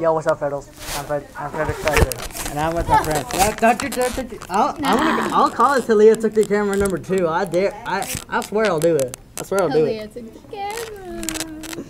Yo, what's up, Fredels? I'm Fred. I'm Frederick Frederick, and I'm with my friends. Yeah, don't you dare take the- I'll, I'm gonna, I'll call it till Leah took the camera number two. I dare. I, I swear I'll do it. I swear I'll do it. Haleah took the camera.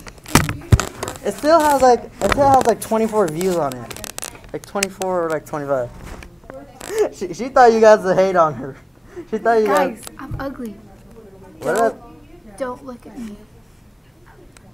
It still has like, it still has like 24 views on it, like 24 or like 25. she, she thought you guys would hate on her. She thought you guys. Guys, I'm ugly. What up? Don't look at me.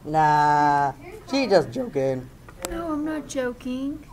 Nah, she just joking. No, I'm not joking.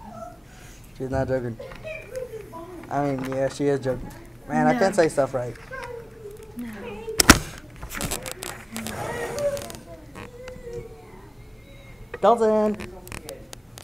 She's not joking. I mean, yeah, she is joking. Man, I can't say stuff right. No. Dalton!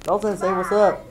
Dalton, say what's up.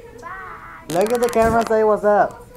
Look at the camera and say what's up.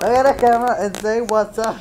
Look at the camera and say what's up.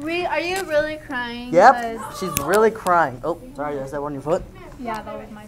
Re, are you really crying? Yep, she's really crying. Oh, sorry, is that on your foot? Yeah, that was my.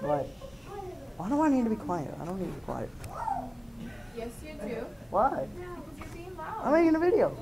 What? Why do I need to be quiet? I don't need to be quiet. Yes, you do. Why? You're being loud. I'm making a video.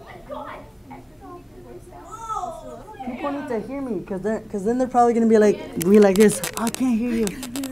People need to hear me, cause then, cause then they're probably gonna be like, be like this. I can't hear you. Can you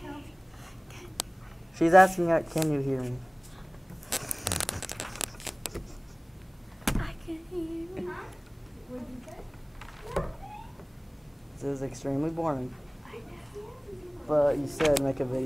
hear me? She's asking, uh, can you hear me? I can hear you. This is extremely boring. But you said make a video.